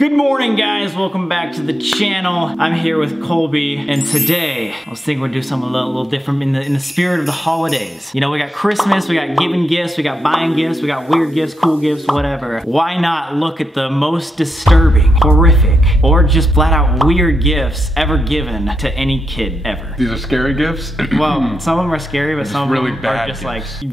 Good morning guys, welcome back to the channel. I'm here with Colby and today I was thinking we'd do something a little, little different in the, in the spirit of the holidays. You know, we got Christmas, we got giving gifts, we got buying gifts, we got weird gifts, cool gifts, whatever. Why not look at the most disturbing, horrific, or just flat out weird gifts ever given to any kid ever? These are scary gifts? Well, some of them are scary, but some really of them bad are just gifts. like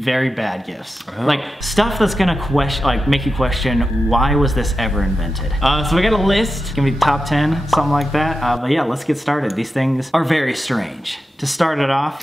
very bad gifts. Like stuff that's gonna question, like make you question why was this ever invented. Uh, so we got a list, gonna be top 10, something like that. Uh, but yeah, let's get started. These things are very strange. To start it off,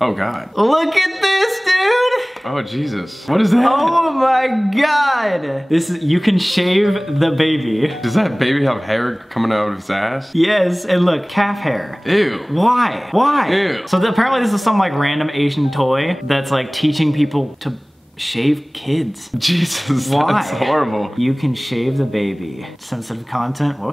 oh God. look at this, dude! Oh Jesus. What is that? Oh my god! This is, you can shave the baby. Does that baby have hair coming out of his ass? Yes, and look, calf hair. Ew. Why? Why? Ew. So the, apparently this is some like random Asian toy that's like teaching people to shave kids. Jesus, Why? that's horrible. You can shave the baby. Sensitive content, we'll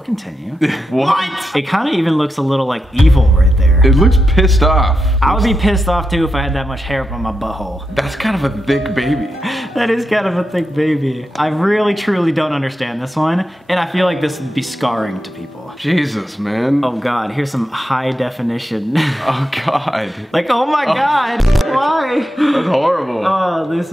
continue. What? It kind of even looks a little like evil right there. It looks pissed off. I would be pissed off too if I had that much hair up on my butthole. That's kind of a thick baby. That is kind of a thick baby. I really truly don't understand this one, and I feel like this would be scarring to people. Jesus, man. Oh god, here's some high definition. Oh God. like, oh my oh. god, why? That's horrible. Oh, this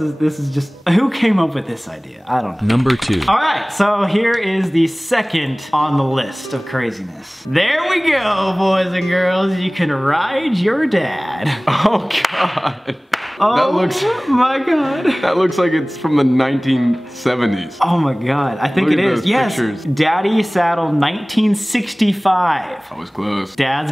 is this is just who came up with this idea? I don't know. Number two. All right, so here is the second on the list of craziness. There we go, boys and girls. You can ride your dad. Oh God. Oh That looks my god. that looks like it's from the 1970s. Oh my god, I think Look it at is. those Yes, pictures. Daddy Saddle 1965. I was close. Dads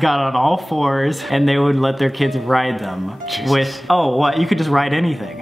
got on all fours and they would let their kids ride them Jesus. with, oh, what? You could just ride anything.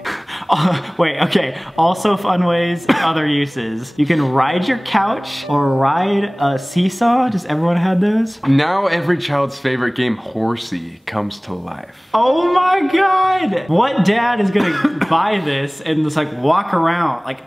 Oh, wait, okay. Also fun ways, other uses. You can ride your couch or ride a seesaw. Does everyone have those? Now every child's favorite game, Horsey, comes to life. Oh my god! What dad is gonna buy this and just like walk around? Like,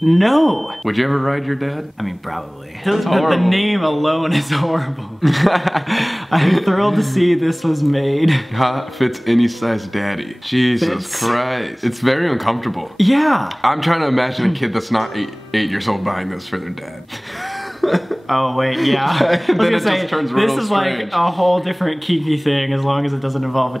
no. Would you ever ride your dad? I mean, probably. The, the name alone is horrible. I'm thrilled to see this was made. Huh? Fits any size daddy. Jesus Fits. Christ. It's very uncomfortable. Yeah. I'm trying to imagine a hmm. kid that's not eight, eight years old buying this for their dad. Oh wait, yeah. Then it say just turns this is like a whole different kinky thing as long as it doesn't involve a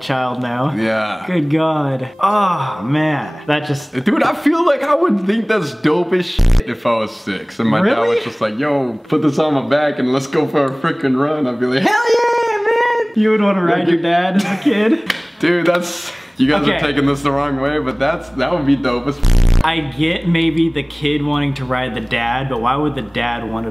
child now. Yeah. Good God. Oh man, that just Dude, I feel like I would think that's dope as shit if I was six and my dad was just like, yo, put this on my back and let's go for a freaking run. I'd be like, hell yeah, man! you would want to ride your dad as a kid. Dude, that's, you guys Okay. are taking this the wrong way, but that's, that would be dope as I get maybe the kid wanting to ride the dad, but why would the dad want to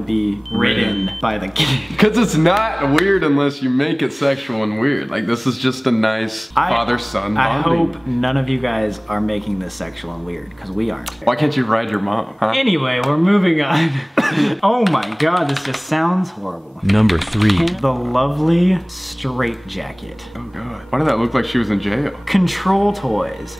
be ridden by the kid? Because it's not weird unless you make it sexual and weird. Like, this is just a nice father-son I bonding. hope none of you guys are making this sexual and weird, because we aren't. Why can't you ride your mom, huh? Anyway, we're moving on. oh my god, this just sounds horrible. Number three. The lovely straight jacket. Oh god. Why did that look like she was in jail? Control toys.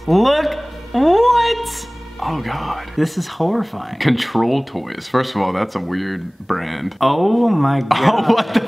Look, what? Oh god. This is horrifying. Control toys. First of all, that's a weird brand. Oh my god. Oh, what the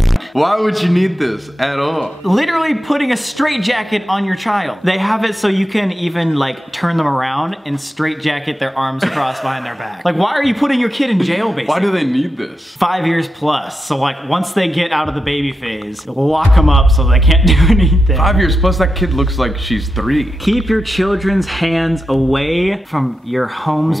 Why would you need this at all? Literally putting a straight jacket on your child. They have it so you can even like turn them around and straight jacket their arms crossed behind their back. Like why are you putting your kid in jail basically? Why do they need this? Five years plus. So like once they get out of the baby phase, lock them up so they can't do anything. Five years plus that kid looks like she's three. Keep your children's hands away from your home's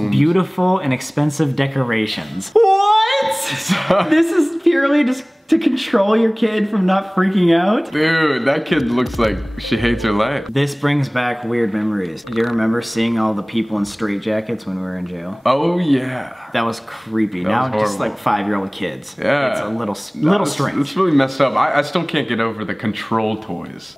beautiful and expensive decorations. What? this is purely just to control your kid from not freaking out? Dude, that kid looks like she hates her life. This brings back weird memories. Do you remember seeing all the people in straitjackets when we were in jail? Oh yeah. That was creepy. That now was just like five-year-old kids. Yeah. It's a little, little It's- strange. It's really messed up. I, I still can't get over the control toys.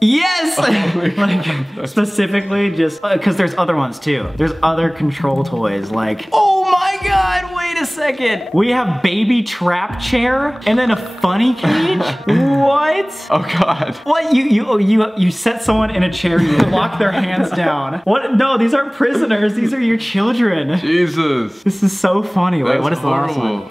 Yes! Oh like, specifically just, uh, because there's other ones too. There's other control toys like, oh my god, wait a second. We have baby trap chair and then a funny cage? what? Oh god. What, you, you, oh, you, you set someone in a chair, you lock their hands down. What, no, these aren't prisoners, these are your children. Jesus. This is so funny. Wait, That's what is the last one?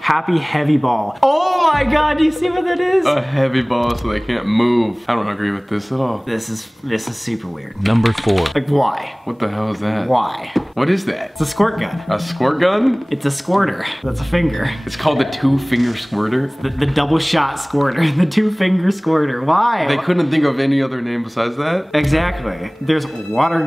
Happy Heavy Ball. Oh my god, do you see what that is? A heavy ball so they can't move. I don't agree with this at all. this is this is super weird. Number 4. Like why? What the hell is that? Why? What is that? It's a squirt gun. A squirt gun? It's a squirter. That's a finger. It's called the two finger squirter. The, the double shot squirter. The two finger squirter. Why? They couldn't think of any other name besides that? Exactly. There's water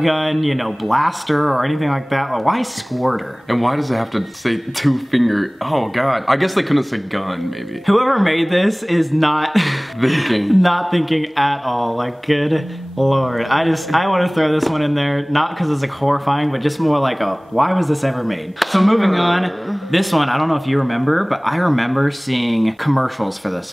gun, you know, blaster or anything like that. Like, why squirter? And why does it have to say two finger? Oh god. I guess they couldn't say gun, maybe. Whoever made this is not Thinking. not thinking at all. Like, good lord. I just I want to throw this one in there, not because it's like horrifying, but just more like a why was this ever made? So moving on, this one I don't know if you remember, but I remember seeing commercials for this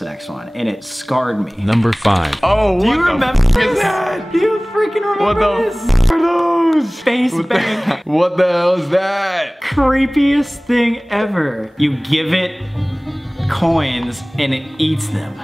next one, and it scarred me. Number 5. Oh, what Do you the remember f- this? is that? Do you freaking remember What the this? f- are those? Face What bang. the, what the hell is that? creepiest thing ever. You give it coins and it eats them.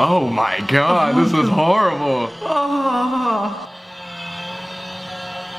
Oh my god, this is horrible. Oh.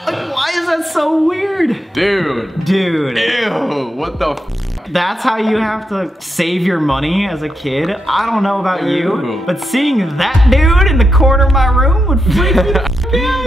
Like, why is that so weird? Dude. Dude, Ew, what the f- that's how you have to save your money as a kid. I don't know about you, but seeing that dude in the corner of my room would freak me out.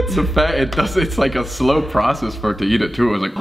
The fact it does it's like a slow process for it to eat it too. It's like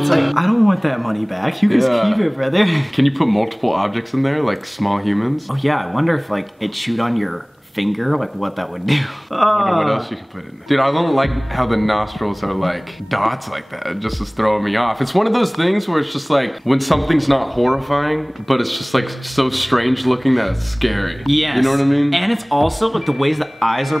It's like, I don't want that money back. You can Yeah. keep it, brother. Can you put multiple objects in there, like small humans? Oh yeah, I wonder if like it chewed on your finger, like what that would do. I wonder what uh. else you can put in there. Dude, I don't like how the nostrils are like dots like that. It just is throwing me off. It's one of those things where it's just like when something's not horrifying, but it's just like so strange looking that it's scary. Yes. You know what I mean? And it's also like the ways the eyes are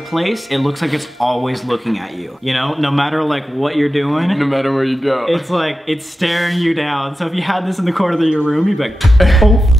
placed, it looks like it's always looking at you. You know, no matter like what you're doing, no matter where you go. it's like it's staring you down. So if you had this in the corner of your room, you'd be like, oh.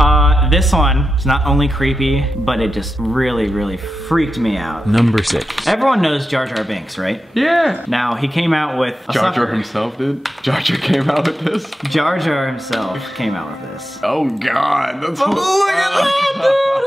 F- Uh, this one is not only creepy, but it just really, really freaked me out. Number 6. Everyone knows Jar Jar Binks, right? yeah. Now he came out with a Jar Jar sucker. himself dude? Jar Jar came out with this. Jar Jar himself came out with this. Oh god, that's Look at that,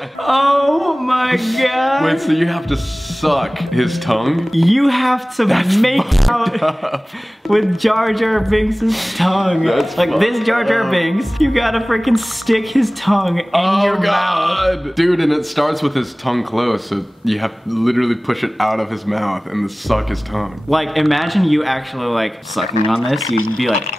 dude! Oh my god! Wait, so you have to suck his tongue? You have to make out with Jar Jar Binks' tongue. That's like this fucked Jar Jar. Binks, you gotta freaking stick his tongue in Oh your mouth. god! Dude, and it starts with his tongue closed, so you have to literally push it out of his mouth and then suck his tongue. Like imagine you actually like sucking on this, you'd be like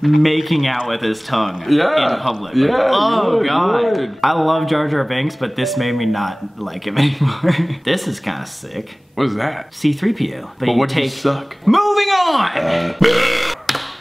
making out with his tongue Yeah. in public. Like, oh, you oh would, god. would. I love Jar Jar Binks, but this made me not like him anymore. this is kind of sick. What is that? C3PO. But, But you what do you take suck? On! Uh.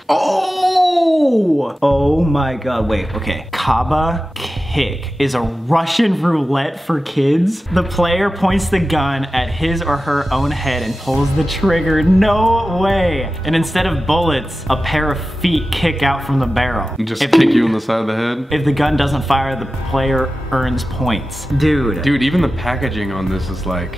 oh! Oh my god, wait, okay. Kaba Kick is a Russian roulette for kids. The player points the gun at his or her own head and pulls the trigger. No way! And instead of bullets, a pair of feet kick out from the barrel. And just if, kick you in the side of the head? if the gun doesn't fire, the player earns points. Dude. Dude, even the packaging on this is like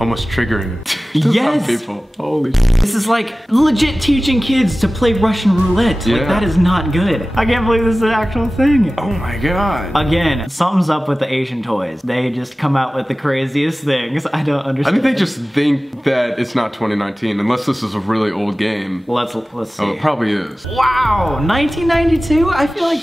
almost triggering some Yes. people. Holy This is like legit teaching kids to play Russian roulette. Like Yeah. that is not good. I can't believe this is an actual thing. Oh my god. Again, something's up with the Asian toys. They just come out with the craziest things. I don't understand. I think they just think that it's not 2019 unless this is a really old game. Let's let's see. Oh, it probably is. wow, 1992. I feel like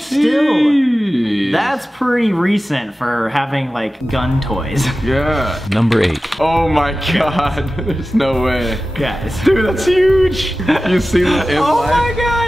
still. That's pretty recent for having like gun toys. Yeah. Number 8. Oh my god. There's no way. Guys. Dude, that's huge. You see that in Oh my god,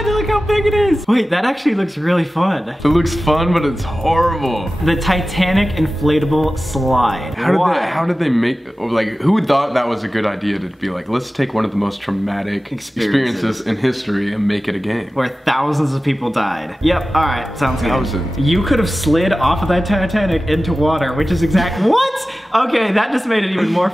look how big it is. Wait, that actually looks really fun. It looks fun, but it's horrible. The Titanic inflatable slide. How did they? How did they make? Like, who thought that was a good idea to be like, let's take one of the most traumatic Experiences. experiences, in history and make it a game? where thousands of people died. Yep, alright, sounds good. You could have slid off of that Titanic into water, which is exact- What? Okay, that just made it even more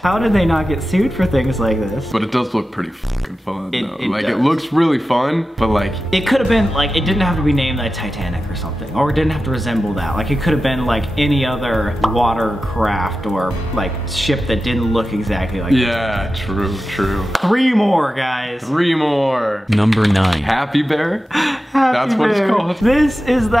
How did they not get sued for things like this? But it does look pretty fucking fun. It- though. it like, does. it looks really fun, but like, It could have been, like, it didn't have to be named like Titanic or something, or it didn't have to resemble that. Like, it could have been, like, any other watercraft or, like, ship that didn't look exactly like yeah, true, true. Three more, guys. Three more. Number 9. Happy Bear? Happy That's what it's called. This is the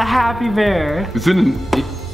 Happy Bear. Is it an,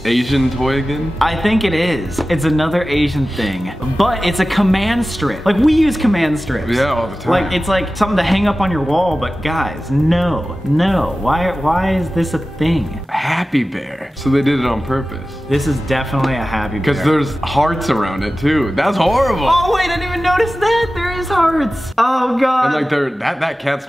Asian toy again? I think it is. It's another Asian thing, but it's a command strip. Like we use command strips. Yeah, all the time. Like it's like something to hang up on your wall, but guys, no, no. Why why is this a thing? Happy Bear. So they did it on purpose. This is definitely a happy Bear. Because there's hearts around it too. That's horrible. Oh wait, I didn't even notice that. There is hearts. Oh god. And like they're that that cat's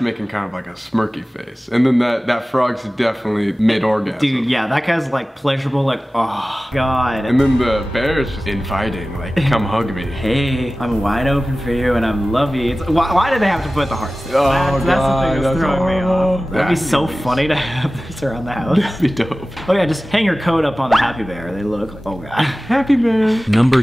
making kind of like a smirky face, and then that that frog's definitely mid orgasm. Dude, yeah, that guy's like pleasurable, like, oh god. And then the bear is just inviting, like, come hug me. hey, I'm wide open for you and I'm love you. It's, why, why did they have to put the hearts there? Oh, that's, that's the thing God, that's that's throwing me off. That'd be so be funny to have this around the house. That'd be dope. Oh yeah, just hang your coat up on the Happy Bear. They look like, oh god. Happy Bear. Number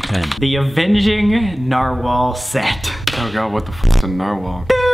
10. The Avenging Narwhal set. Oh god, what the f is a narwhal?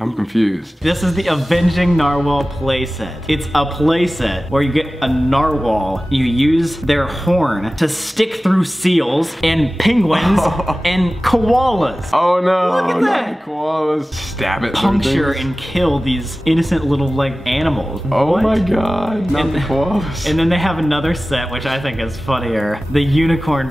I'm confused. This is the Avenging Narwhal playset. It's a playset where you get a narwhal, you use their horn to stick through seals and penguins and koalas. Oh no! Look at that. Koalas stab it. Puncture and kill these innocent little like animals. Oh What? my god, not And- the koalas. And then they have another set, which I think is funnier. The unicorn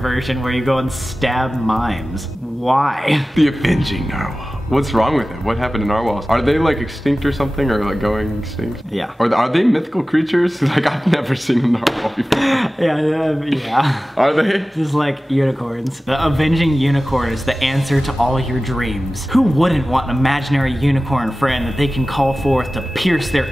version where you go and stab mimes. Why? the avenging narwhal. What's wrong with it? What happened to narwhals? Are they like extinct or something, or like going extinct? Yeah. Or are they mythical creatures? Like I've never seen a narwhal before. Yeah, yeah. Are they? Just like unicorns. The avenging unicorn is the answer to all your dreams. Who wouldn't want an imaginary unicorn friend that they can call forth to pierce their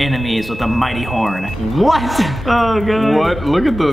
enemies with a mighty horn? What? Oh god. What? Look at the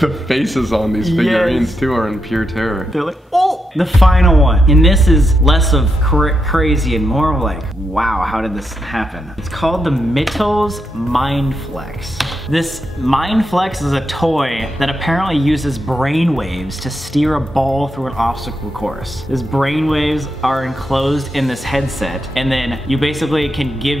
the faces on these figurines Yes. too are in pure terror. They're like, oh! The final one. And this is less of cra- crazy and more of like, wow, how did this happen? It's called the Mythos Mind Flex. This Mind Flex is a toy that apparently uses brain waves to steer a ball through an obstacle course. These brain waves are enclosed in this headset, and then you basically can give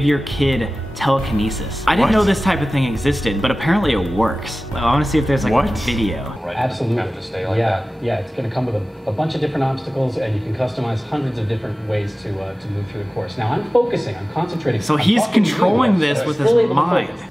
your kid telekinesis. I didn't What? know this type of thing existed, but apparently it works. I want to see if there's like a What? video. Absolutely. Have to stay like yeah, that. yeah. It's going to come with a, a bunch of different obstacles, and you can customize hundreds of different ways to uh, to move through the course. Now I'm focusing. I'm concentrating. So I'm he's talking to you, controlling this I'm with his able to mind. focus.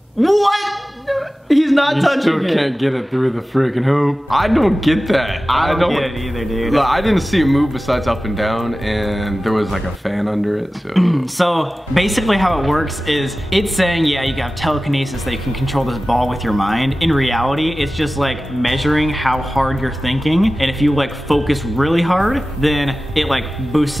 What? He's not You touching still it. can't get it through the freaking hoop. I don't get that. I don't, get it either, dude. Look, I didn't see it move besides up and down, and there was like a fan under it. So So basically how it works is it's saying, yeah, you have telekinesis that you can control this ball with your mind. In reality, it's just like measuring how hard you're thinking. And if you like focus really hard, then it like boosts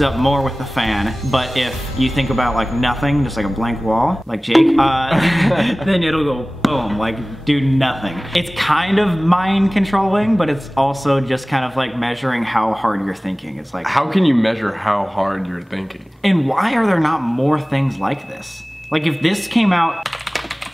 up more with the fan. But if you think about like nothing, just like a blank wall, like Jake, uh, then it'll go boom, like do nothing. It's kind of mind controlling, but it's also just kind of like measuring how hard you're thinking. It's like, how can you measure how hard you're thinking? and why are there not more things like this? Like if this came out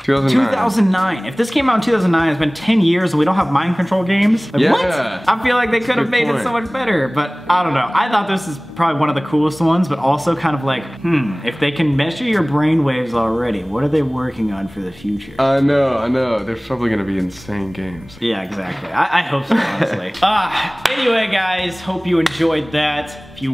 2009. 2009, if this came out in 2009, it's been 10 years and we don't have mind control games. Like, Yeah. What? I feel like they could have made it so much better, but I don't know. I thought this is probably one of the coolest ones, but also kind of like, hmm, if they can measure your brain waves already, what are they working on for the future? I know, I know. There's probably gonna be insane games. Yeah, exactly. I, I hope so, honestly. Ah, anyway, guys, hope you enjoyed that. If you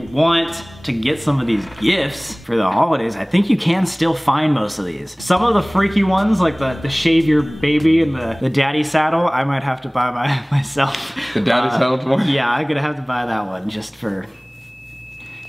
want to get some of these gifts for the holidays, I think you can still find most of these. Some of the freaky ones, like the, the shave your baby and the, the daddy saddle, I might have to buy my, myself. The daddy Uh, saddle one? Yeah, I'm gonna have to buy that one just for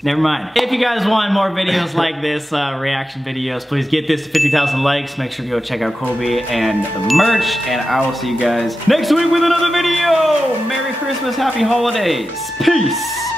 Never mind. If you guys want more videos like this, uh, reaction videos, please get this to 50,000 likes. Make sure to go check out Colby and the merch, and I will see you guys next week with another video. Merry Christmas, Happy Holidays. Peace.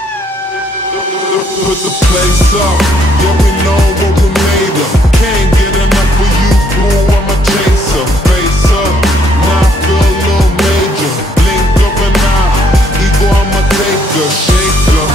Put the place up, yeah we know what we made of. Can't get enough of you, boo, I'm a chaser. Face up, now I feel a little major. Blink of an eye, ego, I'm a taker. Shaker,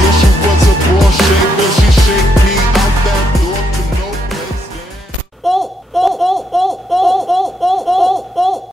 yeah she was a ball shaker, she shaker